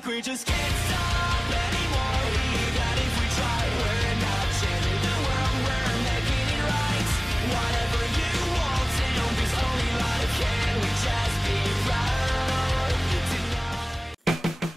like we just can't stop anymore. Even if we try, we're not changing the world, we're making it right. Whatever you want, and there's only life, can we just be proud tonight?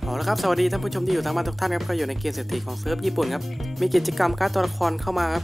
เอาละครับ สวัสดีท่านผู้ชมที่อยู่ทางบ้านทุกท่านครับก็อยู่ในเกมเศรษฐีของเซิร์ฟญี่ปุ่นครับ มีกิจกรรมการ์ดตัวละครเข้ามาครับ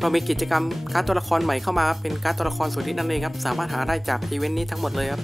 เรามีกิจกรรมการ์ดตัวละครใหม่เข้ามา เป็นการ์ดตัวละครสุดที่นั่นเองครับ สามารถหาได้จากอีเวนต์นี้ทั้งหมดเลยครับ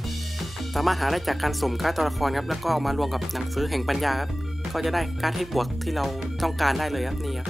สามารถหาได้จากการสุ่มการ์ดตัวละครครับแล้วก็เอามารวมกับหนังสือแห่งปัญญาครับก็จะได้การ์ดให้บวกที่เราต้องการได้เลยครับนี่ครับ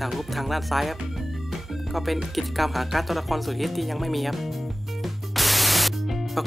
ทางรูปทางด้านซ้ายครับก็เป็นกิจกรรมหาการ์ดตัวละครสุดฮิตที่ยังไม่มีครับ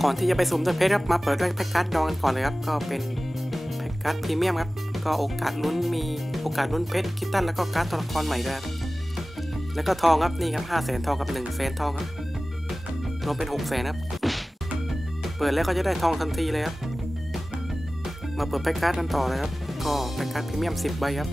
ก่อนที่จะไปสุ่มตัวเพชรครับมาเปิดด้วยแพ็กการ์ดดองกันก่อนเลยครับก็เป็นแพ็กการ์ดพรีเมียมครับก็โอกาสลุ้นมีโอกาสลุ้นเพชรคิตตันแล้วก็การ์ดตัวละครใหม่ด้วยครับแล้วก็ทองครับนี่ครับห้าแสนทองกับหนึ่งแสนทองครับรวมเป็นหกแสนครับ ปิดแล้วก็จะได้ทองทันทีเลยครับ มาเปิดแพ็กการ์ดกันต่อเลยครับ ก็แพ็กการ์ดพรีเมียมสิบใบครับ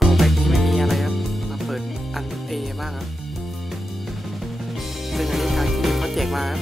ก็แพ็กนี้ไม่มีอะไรครับ มาเปิดอันเอบ้างครับ ซึ่งอันนี้ทางทีมเขาแจกมาครับ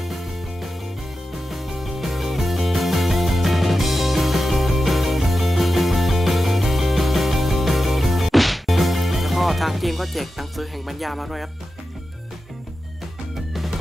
แล้วก็ทางทีมก็แจกหนังสือแห่งปัญญามาด้วยครับ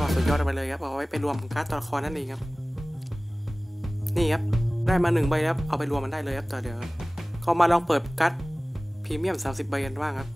ก็สุดยอดไปเลยครับเอาไว้ไปรวมการ์ดตัวละครนั่นเองครับ นี่ครับได้มาหนึ่งใบครับเอาไปรวมมันได้เลยครับต่อเดี๋ยวก็มาลองเปิดการ์ดพรีเมียม 30 ใบกันบ้างครับ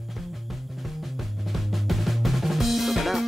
เปิดไปแล้ว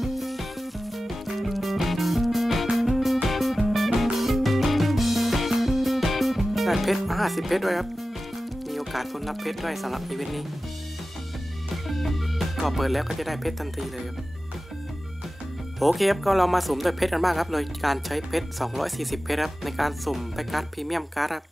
ได้เพชรมา50 เพชรด้วยครับ มีโอกาสลุ้นรับเพชรด้วยสำหรับอีเวนต์นี้ ก็เปิดแล้วก็จะได้เพชรทันทีเลยครับ โอเคครับก็เรามาสุ่มด้วยเพชรกันบ้างครับโดยการใช้เพชร 240 เพชรครับในการสุ่มไปการ์ดพรีเมียมการ์ดครับ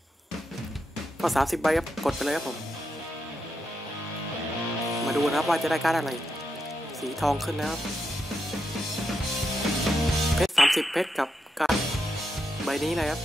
ก็ 30 ใบครับกดไปเลยครับผม มาดูนะครับว่าจะได้การ์ดอะไร สีทองขึ้นนะครับ เพชร 30 เพชรกับการ์ดใบนี้เลยครับ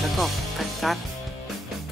แล้วก็แพ็กการ์ด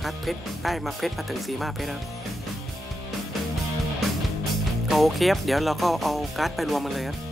การ์ดเพชรได้มาเพชรมาถึงสีมาเพชรครับ โอเคครับ เดี๋ยวเราก็เอาการ์ดไปรวมกันเลยครับ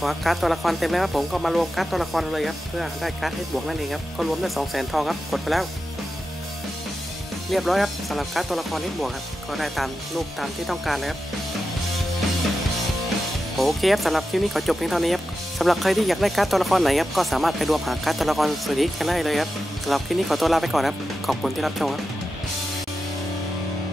ก็การ์ดตัวละครเต็มแล้วครับผมก็มารวมการ์ดตัวละครเลยครับเพื่อได้การ์ดให้บวกนั่นเองครับก็รวมได้สองแสนทองครับกดไปแล้ว เรียบร้อยครับสำหรับการ์ดตัวละครให้บวกครับก็ได้ตามรูปตามที่ต้องการเลยครับโอเคครับสำหรับคลิปนี้ขอจบเพียงเท่านี้ครับสำหรับใครที่อยากได้การ์ดตัวละครไหนครับก็สามารถไปรวมหาการ์ดตัวละครสุดฮิตกันได้เลยครับสำหรับคลิปนี้ขอตัวลาไปก่อนครับขอบคุณที่รับชมครับ